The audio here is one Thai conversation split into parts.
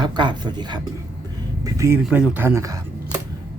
ครับกราบสวัสดีครับ พี่พี่ๆเพื่อนๆทุกท่านนะครับ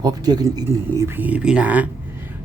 พบเจอกันอีกหนึ่ง EP พี่นะ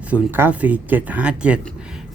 ศูนย์เก้าสี่เจ็ดห้าเจ็ด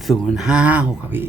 ศูนย์ห้าหกครับพี่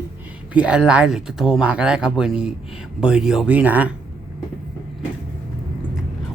พี่แอดไลน์หรือจะโทรมาก็ได้ครับ เบอร์นี้ เบอร์เดียวพี่นะ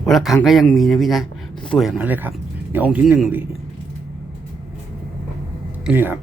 วันละครั้งก็ยังมีนะพี่นะสวยอย่างนั้นเลยครับในองค์ที่หนึ่งพี่นี่ครับ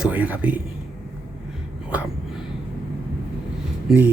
สวยนะครับพี่ครับ นี่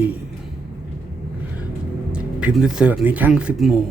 พิมพ์สวยแบบนี้ช่างสิบโมง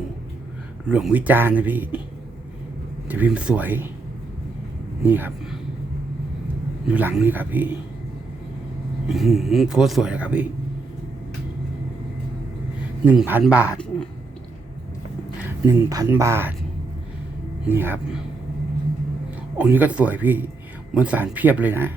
หลวงวิจารณ์นะพี่ จะพิมพ์สวย นี่ครับดูหลังนี่ครับพี่โคตรสวยเลยครับพี่หนึ่งพันบาทหนึ่งพันบาท นี่ครับองค์นี้ก็สวยพี่มวลสารเพียบเลยนะ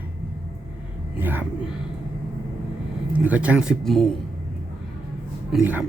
นี่ครับนี่ก็ช่างสิบโมงนี่ครับ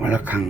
วันละครั้ง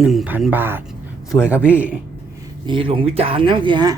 หนึ่งพันบาท สวยครับพี่นี่หลวงวิจารณ์นะเมื่อกี้ฮะ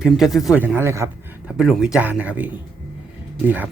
พิมพ์จะสวยๆอย่างนั้นเลยครับ ถ้าเป็นหลวงวิจารณ์นะครับพี่นี่ครับ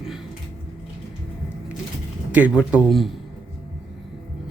เกตบัวตูม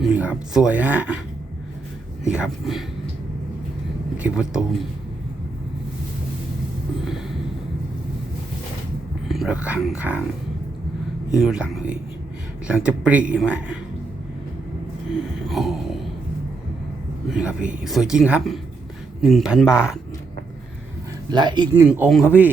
นี่ครับ สวยฮะนี่ครับเกตบัวตูม แล้วข้างข้างนี่ดูหลังเลยหลังจะปรีไหมโอ้นี่ครับพี่ สวยจริงครับหนึ่งพันบาท และอีกหนึ่งองค์ครับพี่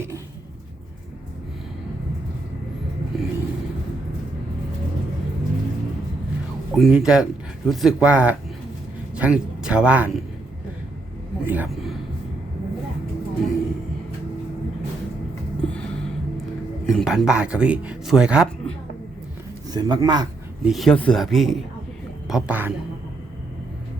องค์นี้จะรู้สึกว่าช่างชาวบ้าน นี่ครับ หนึ่งพันบาทครับพี่ สวยครับ สวยมากๆนี่เขี้ยวเสือพี่พ่อปาน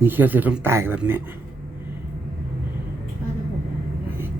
นี่เขี้ยวเสือต้องแตกแบบเนี้ย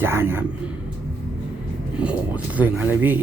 จานครับโอ้โหสวยงามเลยพี่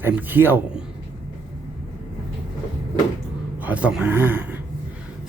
เต็มเขี้ยว ขอสองพันห้า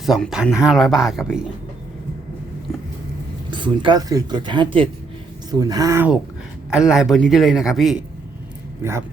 สองพันห้าร้อยบาทครับพี่ศูนย์เก้าสี่เจ็ดห้าเจ็ดศูนย์ห้าหก อันไลน์เบอร์นี้ได้เลยนะครับ พี่นะครับ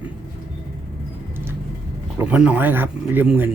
หลวงพ่อน้อยครับเรียมเงิน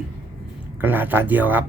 กระลาตาเดียวครับ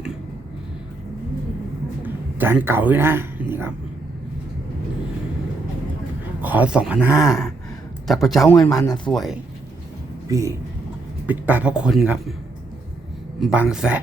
จานเก่าด้วยนะนี่ครับ ขอสองพันห้าจากประเจ้าเงินมันนะสวย พี่ ปิดปากพระคนครับ บางแสะ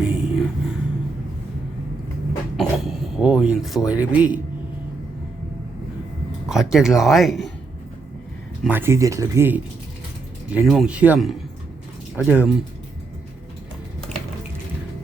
นี่โอ้โหยังสวยเลยพี่ ขอเจ็ดร้อยมาทีเด็ดเลยพี่เหรียญวงเชื่อมเพราะเดิม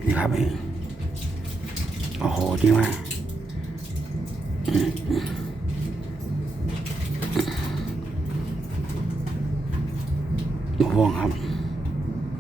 นี่ครับเองโอ้โหจริงไหมห่วงครับ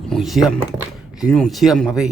ห่วงเชื่อมลิ้นห่วงเชื่อมครับพี่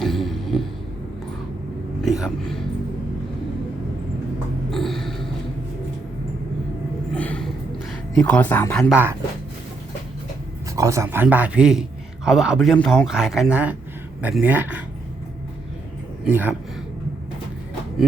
อื้อหือนี่ครับ นี่ขอสามพันบาท ขอสามพันบาทพี่ เขาว่าเอาไปเลี่ยมทองขายกันนะ แบบเนี้ย นี่ครับ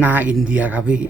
นาอินเดียครับพี่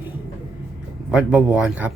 วัดบวรครับ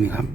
นี่ครับ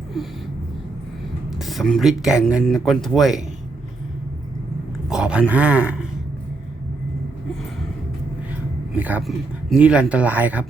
สำริดแก่งเงินก้นถ้วย ขอพันห้านี่ครับนิรันตรายครับ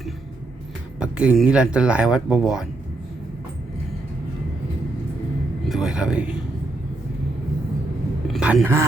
ปักกิ่งนิรันตรายวัดบวร ด้วยครับพันห้า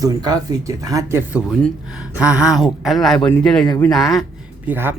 ศูนย์เก้าสี่เจ็ดห้าเจ็ดศูนย์ห้าห้าหกแอดไลน์เบอร์นี้ได้เลยนะพี่นะ พี่ครับ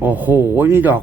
โอ้โห นี่ดอก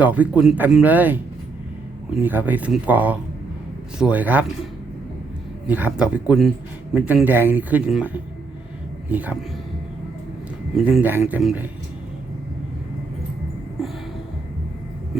ดอกพิกุลเต็มเลย นี่ครับไอ้สุมกอ สวยครับ นี่ครับ ดอกพิกุลมันจังแดงขึ้นมานี่ครับ มันจังแดงเต็มเลย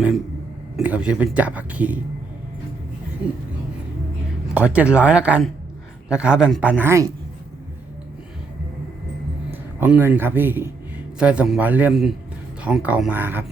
มัน นี่ครับชื่อเป็นจ่าพักคีขอเจ็ดร้อยแล้วกัน ราคาแบ่งปันให้ เพราะเงินครับพี่ใส่สองวันเลี่ยมทองเก่ามาครับ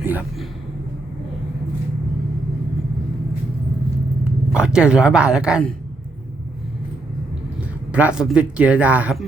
นี่ครับ ขอเจ็ดร้อยบาทแล้วกัน พระสมเด็จเจรดาครับ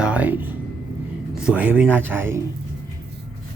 ร้อย สวยไม่น่าใช้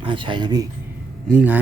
น่าใช้นะพี่ นี่ไง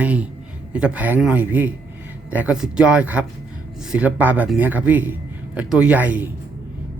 นี่จะแพงหน่อยพี่ แต่ก็สุดยอดครับ ศิลปะแบบนี้ครับพี่ แล้วตัวใหญ่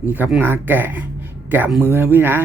นี่ครับงาแกะ แกะมือพี่นะ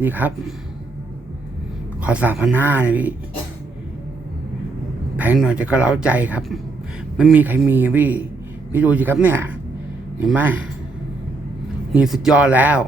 นี่ครับ ขอสามพันห้านะพี่ แพงหน่อยแต่ก็เล้าใจครับ ไม่มีใครมีพี่ พี่ดูสิครับเนี่ย เห็นไหมนี่สุดยอดแล้ว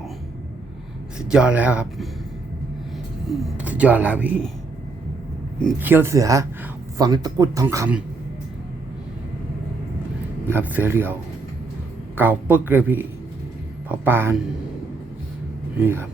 สุดยอดแล้วครับ สุดยอดแล้วพี่เขี้ยวเสือ ฝังตะกรุดทองคำนะครับเสือเหลียว เก่าปึ๊กเลยพี่พอปาน นี่ครับ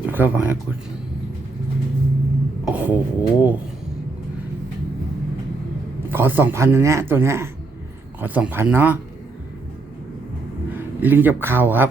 แล้วก็ฝังตะกรุด โอ้โห ขอสองพันตัวเนี้ยตัวเนี้ย ขอสองพันเนาะลิงจับเข่าครับ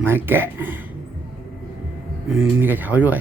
ไม้แกะมีกระเช้าด้วย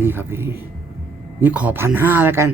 นี่ครับพี่ นี่ขอพันห้าแล้วกัน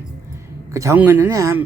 กระเช้าเงินนะเนี่ยครับ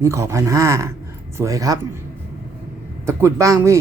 นี่ขอพันห้า สวยครับ ตะกรุดบ้างพี่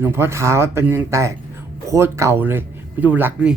หลวงพ่อเท้าเป็นยังแตก โคตรเก่าเลย ไปดูหลักนี่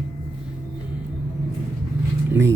นี่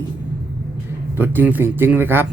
ตัวจริงเสิ่งจริงเลยครับ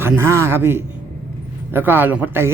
พันห้าครับพี่ แล้วก็หลวงพ่อเต๋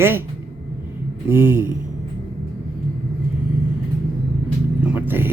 นี่หลวงพ่อเต๋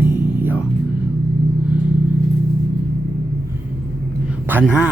นี่ยอพันห้า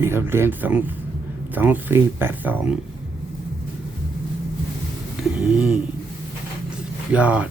นี่ครับเรียญสองสองสี่แปดสองนี่ยอด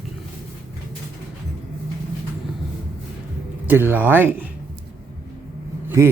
เจ็ดร้อยพี่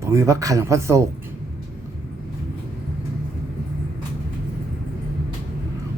ผมมีพระคันของพระโศก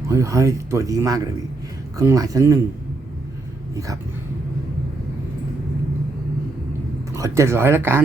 ห้อยห้ยตัวดีมากเลยพี่เครื่องหมายชั้นหนึ่งนี่ครับ ขอเจ็ดร้อยแล้วกัน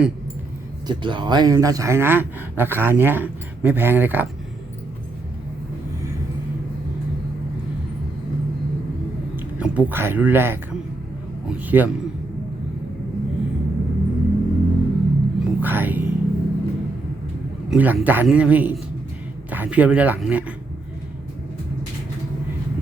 เจ็ดร้อยน่าใช้นะ ราคาเนี้ย ไม่แพงเลยครับ หลวงปู่ไข่รุ่นแรกครับของเชื่อม ไข่มีหลังจานนี่นะพี่จานเพียบไปด้านหลังเนี่ย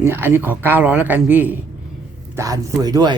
เนี่ยอันนี้ขอเก้าร้อยแล้วกันพี่จานสวยด้วย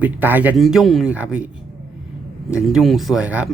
ปิดตายันยุ่งนี่ครับพี่ยันยุ่งสวยครับ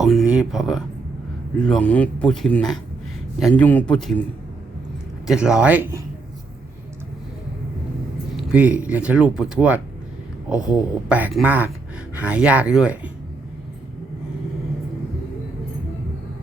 องค์นี้พอหลวงปู่ทิมนะยันยุ่งหลวงปู่ทิมเจ็ดร้อย พี่ยังจะลูกปู่ทวด โอ้โห แปลกมาก หายากด้วย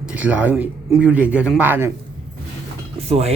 เจ็ดร้อยมีอยู่เหรียญเดียวทั้งบ้านเลยสวย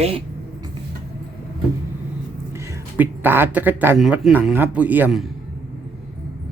ปิดตาจักรจันวัดหนังครับปุ้เอี่ยม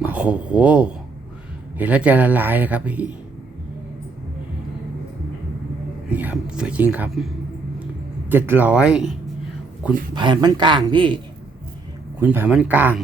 โอ้โห เห็นแล้วใจละลายเลยครับพี่นี่ครับสวยจริงครับ เจ็ดร้อย คุณแผ่นมันกลางพี่ คุณแผ่นมันกลาง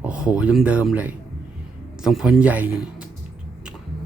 โอ้โหเดิมๆเลยทรงพลใหญ่เนี่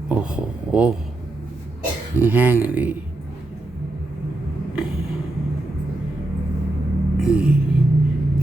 โอ้โหนี่แห้งเลยนี่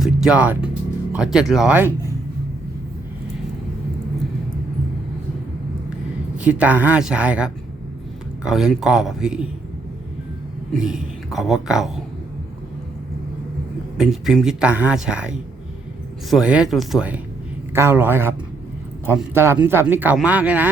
สุดยอด ขอเจ็ดร้อยคิดตาห้าชายครับ เก่ายันกรอบอะพี่ นี่กรอบว่าเก่า เป็นพิมพ์คิดตาห้าชาย สวยนะตัวสวยเก้าร้อยครับ ความตลับนิสับนี่เก่ามากเลยนะ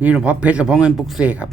นี่หลวงพ่อเพชรหลวงพ่อเงินปุกเสกครับ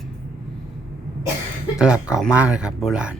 ตลับเก่ามากเลยครับ โบราณ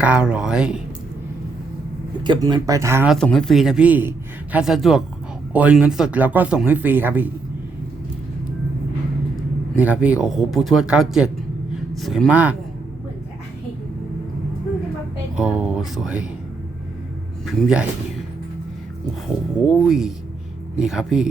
เก้าร้อยเก็บเงินปลายทางเราส่งให้ฟรีนะพี่ ถ้าสะดวกโอนเงินสดเราก็ส่งให้ฟรีครับพี่ นี่ครับพี่ โอ้โหผู้ทวดเก้าเจ็ดสวยมาก โอ้ สวยพิมใหญ่ โอ้โห นี่ครับพี่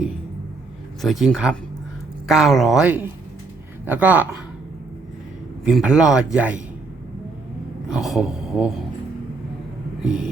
สวยจริงครับ เก้าร้อย แล้วก็พิมพ์พระหลอดใหญ่ โอ้โห นี่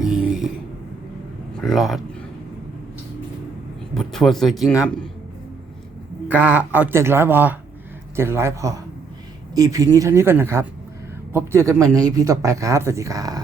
นี่พระหลอดบททวดสวยจริงครับ กาเอาเจ็ดร้อยพอเจ็ดร้อยพออีพีนี้เท่านี้ก่อนนะครับ พบเจอกันใหม่ในอีพีต่อไปครับ สวัสดีครับ